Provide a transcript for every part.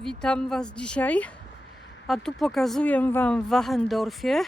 Witam Was dzisiaj, a tu pokazuję Wam w Wachendorfie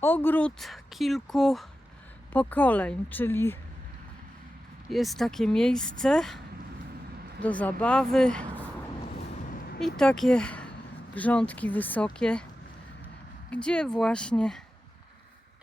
ogród kilku pokoleń, czyli jest takie miejsce do zabawy i takie grządki wysokie, gdzie właśnie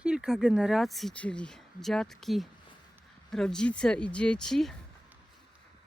kilka generacji, czyli dziadki, rodzice i dzieci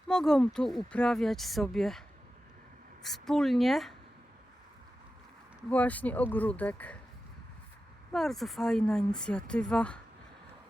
mogą tu uprawiać sobie wspólnie właśnie ogródek. Bardzo fajna inicjatywa.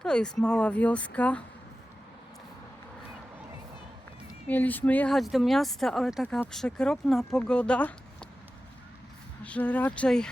To jest mała wioska. Mieliśmy jechać do miasta, ale taka przekropna pogoda, że raczej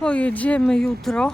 pojedziemy jutro.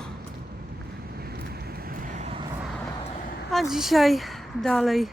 A dzisiaj dalej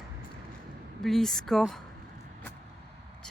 blisko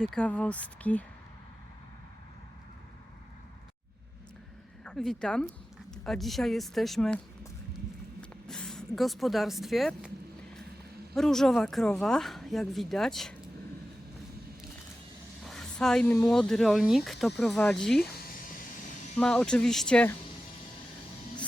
ciekawostki. Witam. A dzisiaj jesteśmy w gospodarstwie Różowa Krowa, jak widać. Fajny młody rolnik to prowadzi. Ma oczywiście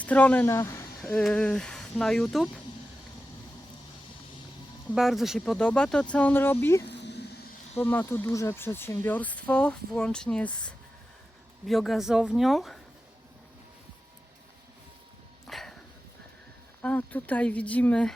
stronę na, yy, na YouTube. Bardzo się podoba to, co on robi bo ma tu duże przedsiębiorstwo, włącznie z biogazownią. A tutaj widzimy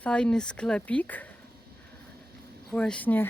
fajny sklepik. Właśnie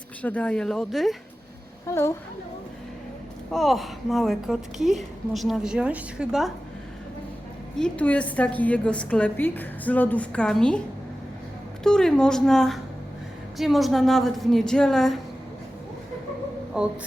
sprzedaje lody. Halo. O, małe kotki można wziąć chyba. I tu jest taki jego sklepik z lodówkami, który można gdzie można nawet w niedzielę od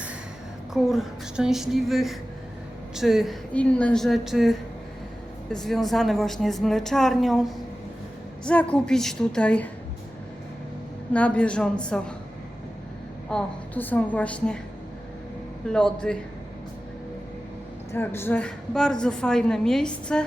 kur szczęśliwych czy inne rzeczy związane właśnie z mleczarnią zakupić tutaj na bieżąco. O, tu są właśnie lody. Także bardzo fajne miejsce.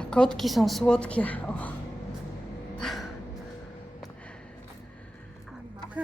A kotki są słodkie. O.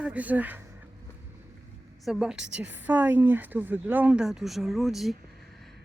Także zobaczcie, fajnie tu wygląda, dużo ludzi.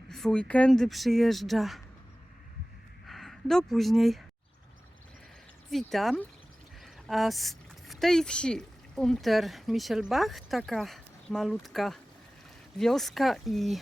W weekendy przyjeżdża. Do później. Witam. A w tej wsi Unter Michelbach taka malutka wioska i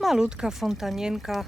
malutka fontanienka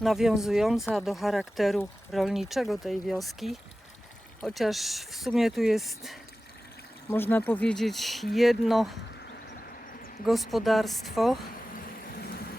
nawiązująca do charakteru rolniczego tej wioski. Chociaż w sumie tu jest można powiedzieć, jedno gospodarstwo,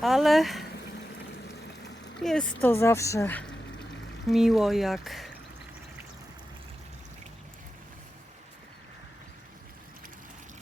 ale jest to zawsze miło, jak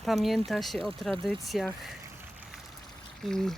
pamięta się o tradycjach i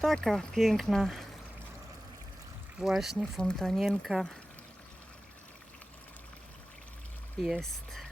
taka piękna właśnie fontanienka jest.